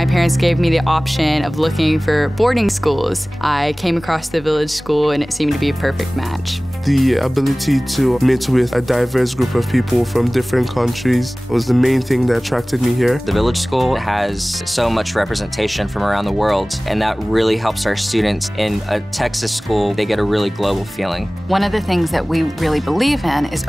my parents gave me the option of looking for boarding schools. I came across the village school and it seemed to be a perfect match. The ability to meet with a diverse group of people from different countries was the main thing that attracted me here. The Village School has so much representation from around the world, and that really helps our students. In a Texas school, they get a really global feeling. One of the things that we really believe in is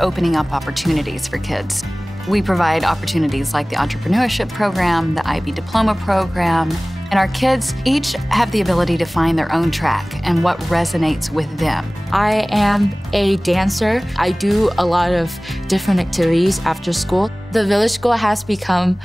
opening up opportunities for kids. We provide opportunities like the entrepreneurship program, the IB diploma program, and our kids each have the ability to find their own track and what resonates with them. I am a dancer. I do a lot of different activities after school. The village school has become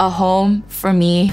a home for me.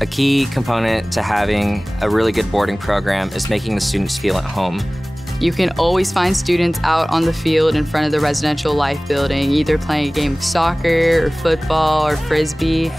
A key component to having a really good boarding program is making the students feel at home. You can always find students out on the field in front of the residential life building, either playing a game of soccer or football or frisbee.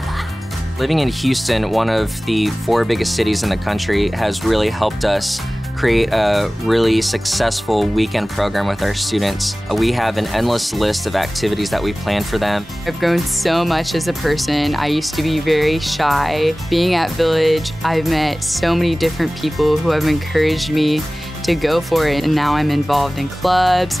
Living in Houston, one of the four biggest cities in the country, has really helped us create a really successful weekend program with our students. We have an endless list of activities that we plan for them. I've grown so much as a person. I used to be very shy. Being at Village, I've met so many different people who have encouraged me to go for it. And now I'm involved in clubs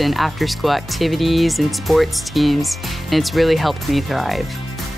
and after school activities and sports teams, and it's really helped me thrive.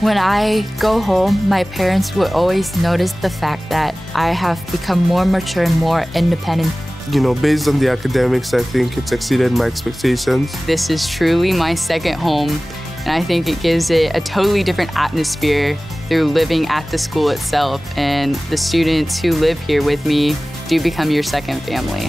When I go home, my parents would always notice the fact that I have become more mature and more independent. You know, based on the academics, I think it's exceeded my expectations. This is truly my second home, and I think it gives it a totally different atmosphere through living at the school itself. And the students who live here with me do become your second family.